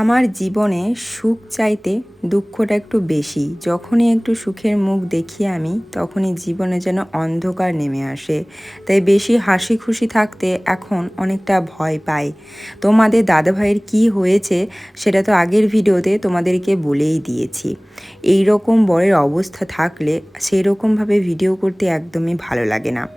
আমার জীবনে সুখ চাইতে দুঃখটা একটু বেশি। যখনই একটু সুখের মুখ দেখি আমি, তখনই জীবনে যেন অন্ধকার নেমে আসে। তাই বেশি হাসি খুশি থাকতে এখন অনেকটা ভয় পাই। তোমাদের দাদাভাইয়ের কি হয়েছে সেটা তো আগের ভিডিওতে তোমাদেরকে বলেই দিয়েছি। এই রকম বরের অবস্থা থাকলে সেই রকমভাবে ভিডিও করতে একদমই ভালো লাগে না।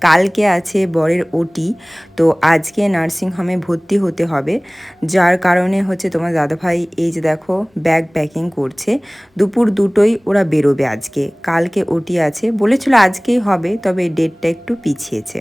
কালকে আছে বরের ওটি, তো আজকে নার্সিংহোমে ভর্তি হতে হবে। যার কারণে হচ্ছে তোমার দাদাভাই, এই যে দেখো, ব্যাগ প্যাকিং করছে। দুপুর দুটোই ওরা বেরোবে আজকে। কালকে ওটি আছে। বলেছিল আজকেই হবে, তবে ডেটটা একটু পিছিয়েছে।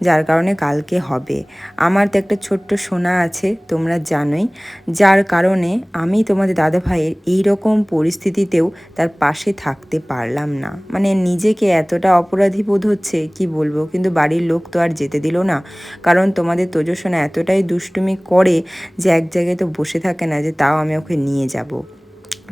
যার কারণে কালকে হবে। আমার তো একটা ছোট্ট সোনা আছে, তোমরা জানোই। যার কারণে আমি তোমাদের দাদাভাইয়ের এই রকম পরিস্থিতিতেও তার পাশে থাকতে পারলাম না। মানে নিজেকে এতটা অপরাধী বোধ হচ্ছে, কি বলব? কিন্তু বাড়ির লোক তো আর যেতে দিল না। কারণ তোমাদের তোজসোনা এতটাই দুষ্টুমি করে যে এক জায়গায় তো বসে থাকে না যে তাও আমি ওকে নিয়ে যাব।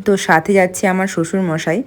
তো সাথে যাচ্ছে আমার শ্বশুর মশাই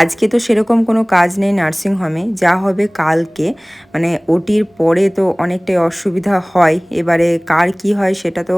আজকে তো সেরকম কোনো কাজ নেই নার্সিংহোমে, যা হবে কালকে। মানে ওটির পরে তো অনেকটাই অসুবিধা হয়। এবারে কার কি হয় সেটা তো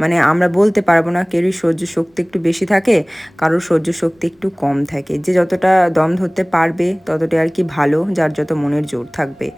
মানে আমরা বলতে পারব না। কেউই সহ্য শক্তি একটু বেশি থাকে, কারোর সহ্য শক্তি একটু কম থাকে। যে যতটা দম ধরতে পারবে, ততটাই আর কি ভালো, যার যত মনের জোর থাকবে।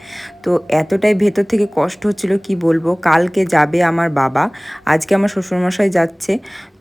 তো এতটাই ভেতর থেকে কষ্ট হচ্ছিল, কি বলব? কালকে যাবে আমার বাবা। আজকে আমার শ্বশুরমশাই যাচ্ছে।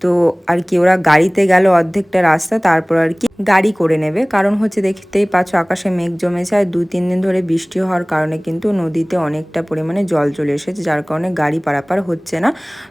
তো আর কি ওরা গাড়িতে গেল অর্ধেকটা রাস্তা তারপর আর কি গাড়ি করে নেবে। কারণ হচ্ছে দেখতেই পাচ্ছ আকাশে মেঘ জমেছে আর দুই তিন দিন ধরে বৃষ্টি হওয়ার কারণে কিন্তু নদীতে অনেকটা পরিমাণে জল চলে এসেছে, যার কারণে গাড়ি পারাপার হচ্ছে না।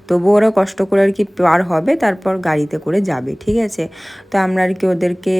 তবু ওরা কষ্ট করে আর কি পার হবে, তারপর গাড়িতে করে যাবে, ঠিক আছে? তো আমরা আর কি ওদেরকে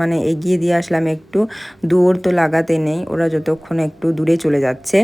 মানে এগিয়ে দিয়ে আসলাম একটু। দূর তো লাগাতে নেই, ওরা যতক্ষণ একটু দূরে চলে যাচ্ছে।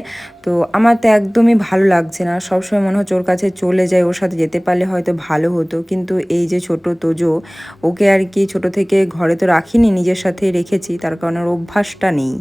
তো আমার তো একদমই ভালো লাগছে না। সবসময় মনে হচ্ছে ওর কাছে চলে যায় ওর সাথে যেতে পারলে হয়তো ভালো হতো। কিন্তু এই যে ছোট তোজো, ওকে আর কি ছোট থেকে ঘরে তো রাখিনি, নিজের সাথে রেখেছি, তার কারণে ওর অভ্যাসটা নেই।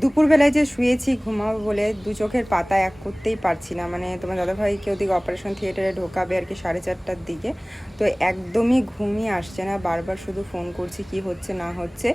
দুপুরবেলায় যে শুয়েছি, ঘুমাবো বলে দু চোখের পাতা এক করতেই পারছি না। মানে তোমার দাদাভাইকে দিকে অপারেশন থিয়েটারে ঢোকাবে আর কি সাড়ে চারটার দিকে। তো একদমই ঘুমিয়ে আসছে না। বারবার শুধু ফোন করছি, কি হচ্ছে, না হচ্ছে।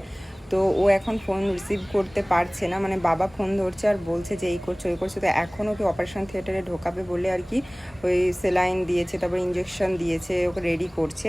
তো ও এখন ফোন রিসিভ করতে পারছে না। মানে বাবা ফোন ধরছে আর বলছে যে, এই করছে, ওই করছে। তো এখন ওকে অপারেশন থিয়েটারে ঢোকাবে বলে আর কি ওই সেলাইন দিয়েছে, তারপর ইঞ্জেকশন দিয়েছে, ওকে রেডি করছে।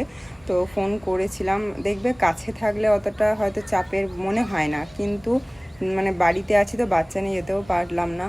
তো ফোন করেছিলাম। দেখবে কাছে থাকলে অতটা হয়তো চাপের মনে হয় না। কিন্তু মানে বাড়িতে আছি তো, বাচ্চা নিয়ে যেতেও পারলাম না।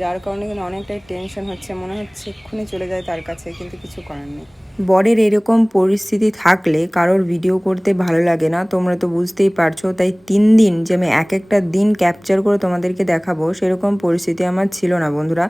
যার কারণে কিন্তু অনেকটাই টেনশন হচ্ছে। মনে হচ্ছে এক্ষুনি চলে যায় তার কাছে, কিন্তু কিছু করার নেই। বরের এরকম পরিস্থিতি থাকলে কারোর ভিডিও করতে ভালো লাগে না, তোমরা তো বুঝতেই পারছ। তাই তিন দিন যে আমি এক একটা দিন ক্যাপচার করে তোমাদেরকে দেখাবো, সেরকম পরিস্থিতি আমার ছিল না বন্ধুরা।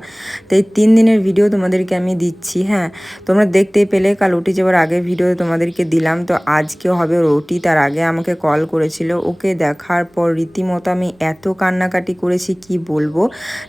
তাই তিন দিনের ভিডিও তোমাদেরকে আমি দিচ্ছি হ্যাঁ। তোমরা দেখতেই পেলে, কাল ওটি যাওয়ার আগে ভিডিও তোমাদেরকে দিলাম। তো আজকে হবে রুটি, তার আগে আমাকে কল করেছিল। ওকে দেখার পর রীতিমতো আমি এত কান্নাকাটি করেছি, কি বলব?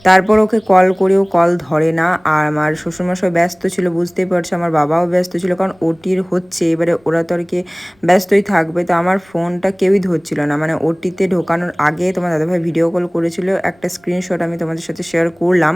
তারপর ওকে কল করেও কল ধরে না। আর আমার শ্বশুরমশাই ব্যস্ত ছিল, বুঝতেই পারছ। আমার বাবাও ব্যস্ত ছিল কারণ ওটির হচ্ছে, এবারে ওরা তো আর কি ব্যস্তই থাকবে, তো আমার ফোনটা কেউই ধরছিল না। মানে ওটিতে ঢোকানোর আগে তোমার দাদাভাই ভিডিও কল করেছিল, একটা স্ক্রিনশট আমি তোমাদের সাথে শেয়ার করলাম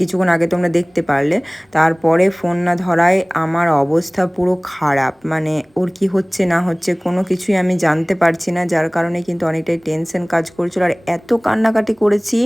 কিছুক্ষণ আগে তোমরা দেখতে পারলে। তারপরে ফোন না ধরায় আমার অবস্থা পুরো খারাপ। মানে ওর কি হচ্ছে না হচ্ছে কোনো কিছুই আমি জানতে পারছি না, যার কারণে কিন্তু অনেকটাই টেনশন কাজ করছিল। আর এত কান্নাকাটি করেছি,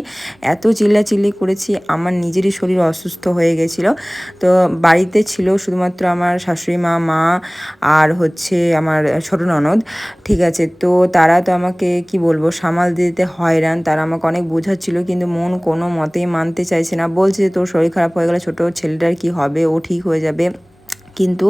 এত চিল্লাচিল্লি করেছি, আমার নিজেরই শরীর অসুস্থ হয়ে গেছিল। তো বাড়িতে ছিল শুধুমাত্র আমার শাশুড়ি মা মা আর হচ্ছে আমার ছোট ননদ, ঠিক আছে? তো তারা তো আমাকে কি বলব, সামাল দিতে হয়রান। তারা আমাকে অনেক বোঝাচ্ছিল, কিন্তু মন কোনো মতেই মানতে চাইছে না। বলছে তোর শরীর খারাপ হয়ে গেলে ছোটো ছেলেটার কি হবে? ও ঠিক হয়ে যাবে। কিন্তু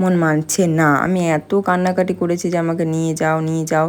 মন মানছে না। আমি এত কান্নাকাটি করেছি যে আমাকে নিয়ে যাও নিয়ে যাও।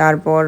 তারপর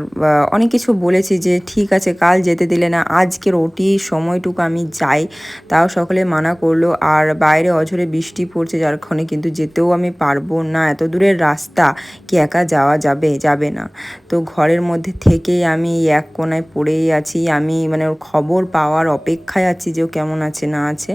অনেক কিছু বলেছি যে, ঠিক আছে, কাল যেতে দিলে না, আজকের ওটি সময়টুকু আমি যাই। তাও সকলে মানা করল। আর বাইরে অঝরে বৃষ্টি পড়ছে, যার ক্ষণে কিন্তু যেতেও আমি পারব না। এত দূরের রাস্তা, কি একা যাওয়া যাবে যাবে না। তো ঘরের মধ্যে থেকেই আমি এক কোনায় পড়েই আছি। আমি মানে ওর খবর পাওয়ার অপেক্ষায় আছি যে, ও কেমন আছে, না আছে।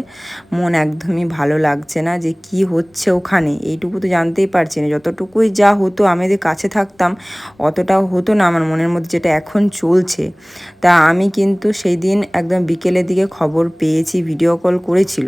মন একদমই ভালো লাগছে না যে, কি হচ্ছে? হচ্ছে ওখানে, এইটুকু তো জানতেই পারছি না। যতটুকুই যা হতো, আমি যে কাছে থাকতাম, অতটাও হতো না আমার মনের মধ্যে যেটা এখন চলছে। তা আমি কিন্তু সেই দিন একদম বিকেলের দিকে খবর পেয়েছি ভিডিও কল করেছিল।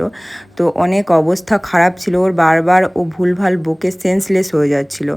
তো অনেক অবস্থা খারাপ ছিল, ওর বারবার ও ভুলভাল বকে সেন্সলেস হয়ে যাচ্ছিল।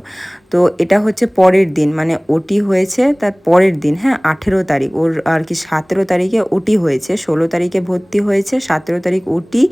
তো এটা হচ্ছে পরের দিন মানে ওটি হয়েছে তার পরের দিন হ্যাঁ আঠেরো তারিখ। ওর আর কি সতেরো তারিখে ওটি হয়েছে, ষোলো তারিখে ভর্তি হয়েছে, সতেরো তারিখ ওটি,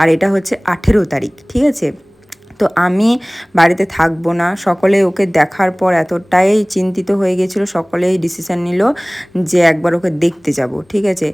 আর এটা হচ্ছে আঠেরো তারিখ, ঠিক আছে? তো আমি বাড়িতে থাকব না। সকলে ওকে দেখার পর এতটাই চিন্তিত হয়ে গেছিল, সকলেই ডিসিশান নিল যে একবার ওকে দেখতে যাব, ঠিক আছে?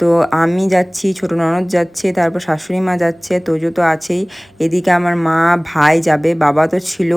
তো আমি যাচ্ছি, ছোটো ননদ যাচ্ছে, তারপর শাশুড়ি মা যাচ্ছে, তোজো তো আছেই। এদিকে আমার মা, ভাই যাবে, বাবা তো ছিল,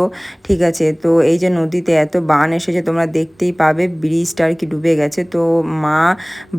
ঠিক আছে? তো এই যে নদীতে এত বান এসেছে, তোমরা দেখতেই পাবে ব্রিজটা আর কি ডুবে গেছে। তো মা,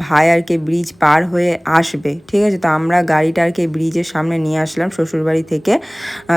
ভাই আর কি ব্রিজ পার হয়ে আসবে, ঠিক আছে? তো আমরা গাড়িটা আর কি ব্রিজের সামনে নিয়ে আসলাম শ্বশুরবাড়ি থেকে।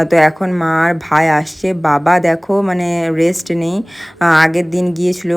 তো এখন মা আর ভাই আসছে। বাবা দেখো মানে রেস্ট নেই। আগের দিন গিয়েছিল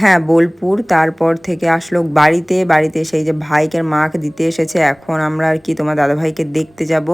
হ্যাঁ বোলপুর। তারপর থেকে আসলো বাড়িতে। বাড়িতে সেই যে ভাইকে মাকে দিতে এসেছে। এখন আমরা আর কি তোমার দাদাভাইকে দেখতে যাব।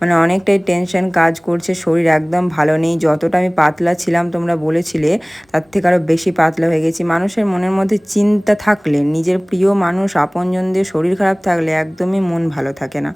মানে অনেকটাই টেনশন কাজ করছে। শরীর একদম ভালো নেই। যতটা আমি পাতলা ছিলাম, তোমরা বলেছিলে, তার থেকে আরও বেশি পাতলা হয়ে গেছি। মানুষের মনের মধ্যে চিন্তা থাকলে, নিজের প্রিয় মানুষ, আপনজনদের শরীর খারাপ থাকলে একদমই মন ভালো থাকে না।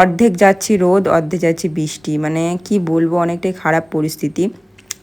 অর্ধেক যাচ্ছি রোদ, অর্ধেক যাচ্ছি বৃষ্টি। মানে কি বলব অনেকটাই খারাপ পরিস্থিতি।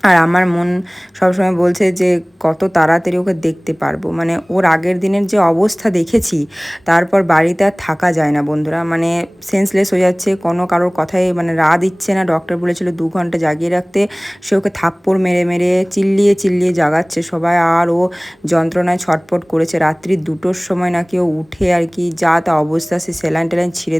আর আমার মন সবসময় বলছে যে কত তাড়াতাড়ি ওকে দেখতে পারব। মানে ওর আগের দিনের যে অবস্থা দেখেছি, তারপর বাড়িতে আর থাকা যায় না বন্ধুরা। মানে সেন্সলেস হয়ে যাচ্ছে, কোনো কারোর কথাই মানে রা দিচ্ছে না। ডক্টর বলেছিল দু ঘণ্টা জাগিয়ে রাখতে। সে ওকে থাপ্পড় মেরে মেরে চিল্লিয়ে চিল্লিয়ে জাগাচ্ছে সবাই। আর ও যন্ত্রণায় ছটপট করেছে। রাত্রি দুটোর সময় নাকি ও উঠে আর কি যা তা অবস্থা, সে স্যালাইন টেলাইন ছিঁড়ে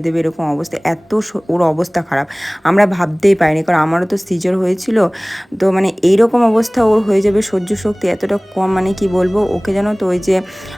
দেবে এরকম অবস্থা। এত ওর অবস্থা খারাপ। আমরা ভাবতেই পারিনি। কারণ আমারও তো সিজার হয়েছিল। তো মানে মানে এইরকম অবস্থা ওর হয়ে যাবে, সহ্য শক্তি এতটা কম মানে কি বলব, ওকে যেন তো ওই যে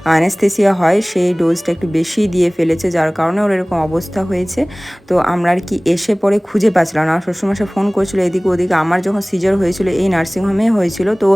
অ্যানেস্থেসিয়া হয়, সেই ডোজটা একটু বেশি দিয়ে ফেলেছে, যার কারণে ওর এরকম অবস্থা হয়েছে। তো আমরা আর কি এসে পরে খুঁজে পাচ্ছিলাম না শ্বশুরমশাই ফোন করেছিল এদিকে ওদিকে, আমার যখন সিজার হয়েছিল, এই নার্সিংহোমে হয়েছিল, তো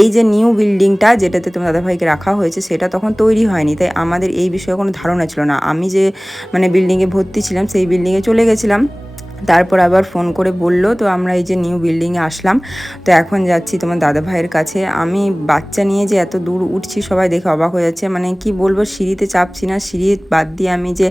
এই যে নিউ বিল্ডিংটা যেটাতে তোমার দাদাভাইকে রাখা হয়েছে, সেটা তখন তৈরি হয়নি, তাই আমাদের এই বিষয়ে কোনো ধারণা ছিল না। আমি যে মানে বিল্ডিংয়ে ভর্তি ছিলাম, সেই বিল্ডিংয়ে চলে গেছিলাম। তারপর আবার ফোন করে বলল, তো আমরা এই যে নিউ বিল্ডিংয়ে আসলাম, তো এখন যাচ্ছি তোমার দাদা ভাইয়ের কাছে। আমি বাচ্চা নিয়ে যে এত দূর উঠছি সবাই দেখে অবাক হয়ে যাচ্ছে। মানে কি বলব, সিঁড়িতে চাপছি না, সিঁড়ি বাদ দিয়ে আমি যে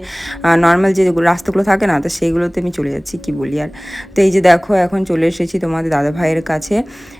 নর্মাল যে রাস্তাগুলো থাকে না, তো সেইগুলোতে আমি চলে যাচ্ছি, কি বলি আর। তো এই যে দেখো, এখন চলে এসেছি তোমাদের দাদা ভাইয়ের কাছে।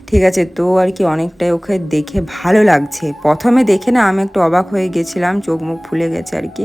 ঠিক আছে, তো আর কি অনেকটাই ওকে দেখে ভালো লাগছে। প্রথমে দেখে না আমি একটু অবাক হয়ে গেছিলাম, চোখ মুখ ফুলে গেছে আর কি।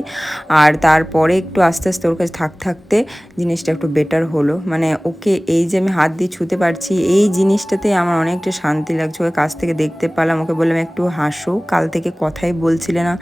আর তারপরে একটু আস্তে আস্তে ওর কাছে থাক থাকতে জিনিসটা একটু বেটার হলো। মানে ওকে এই যে আমি হাত দিয়ে ছুতে পারছি, এই জিনিসটাতে আমার অনেকটা শান্তি লাগছে। ওকে কাছ থেকে দেখতে পেলাম, ওকে বললাম, একটু হাসো। কাল থেকে কথাই বলছিলে না।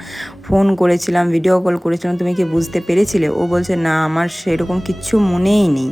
ফোন করেছিলাম ভিডিও কল করেছিলাম, তুমি কি বুঝতে পেরেছিলে? ও বলছে, না, আমার সেরকম কিচ্ছু মনেই নেই।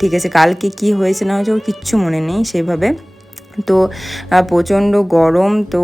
ঠিক আছে, কালকে কি হয়েছে না হয়েছে, ওর কিচ্ছু মনে নেই সেভাবে। তো প্রচণ্ড গরম, তো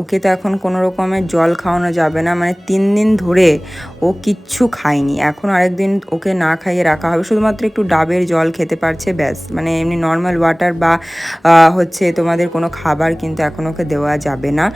ওকে তো এখন কোনো রকমের জল খাওয়ানো যাবে না। মানে তিন দিন ধরে ও কিচ্ছু খায়নি। এখন আরেকদিন ওকে না খাইয়ে রাখা হবে। শুধুমাত্র একটু ডাবের জল খেতে পারছে, ব্যাস। মানে এমনি নর্মাল ওয়াটার বা হচ্ছে তোমাদের কোনো খাবার কিন্তু এখন ওকে দেওয়া যাবে না।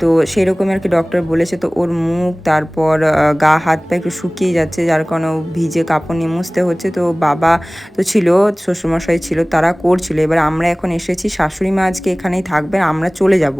তো সেই সেরকম আর কি ডক্টর বলেছে। তো ওর মুখ, তারপর গা, হাত পা একটু শুকিয়ে যাচ্ছে, যার কারণে ও ভিজে কাপড় নিয়ে মুছতে হচ্ছে। তো বাবা তো ছিল, শ্বশুরমশাই ছিল, তারা করছিল। এবার আমরা এখন এসেছি শাশুড়ি মা আজকে এখানেই থাকবেন আমরা চলে যাব।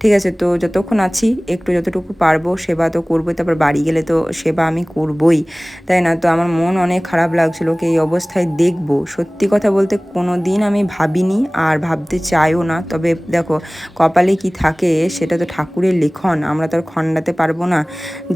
ঠিক আছে, তো যতক্ষণ আছি, একটু যতটুকু পারব সেবা তো করবোই, তারপর বাড়ি গেলে তো সেবা আমি করবই, তাই না? তো আমার মন অনেক খারাপ লাগছিল কি এই অবস্থায় দেখব। সত্যি কথা বলতে কোনো দিন আমি ভাবিনি আর ভাবতে চাইও না, তবে দেখো, কপালে কি থাকে সেটা তো ঠাকুরের লেখন, আমরা তো আর খণ্ডাতে পারব না।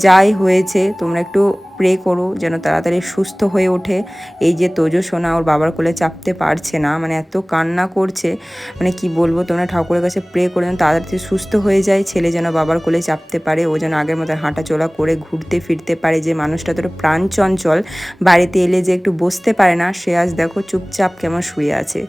যাই হয়েছে, তোমরা একটু প্রে করো যেন তাড়াতাড়ি সুস্থ হয়ে ওঠে। এই যে তোজো সোনা ওর বাবার কোলে চাপতে পারছে না মানে এত কান্না করছে। মানে কি বলব, তোমরা ঠাকুরের কাছে প্রে করে যেন তাড়াতাড়ি সুস্থ হয়ে যায়, ছেলে যেন বাবার কোলে চাপতে পারে, ও যেন আগের মতো হাঁটাচলা করে ঘুরতে ফিরতে পারে, যে মানুষটা তোর প্রাণ চঞ্চল, বাড়িতে এলে যে একটু বসতে পারে না, সে আজ দেখো চুপচাপ কেমন শুয়ে আছে।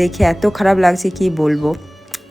দেখে এত খারাপ লাগছে, কি বলব?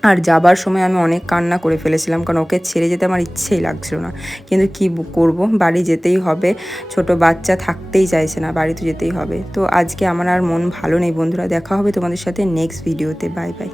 আর যাবার সময় আমি অনেক কান্না করে ফেলেছিলাম, কারণ ওকে ছেড়ে যেতে আমার ইচ্ছেই লাগছিল না। কিন্তু কি করব? বাড়ি যেতেই হবে। ছোট বাচ্চা থাকতেই চাইছে না, বাড়ি তো যেতেই হবে। তো আজকে আমার আর মন ভালো নেই বন্ধুরা, দেখা হবে তোমাদের সাথে নেক্সট ভিডিওতে বাই বাই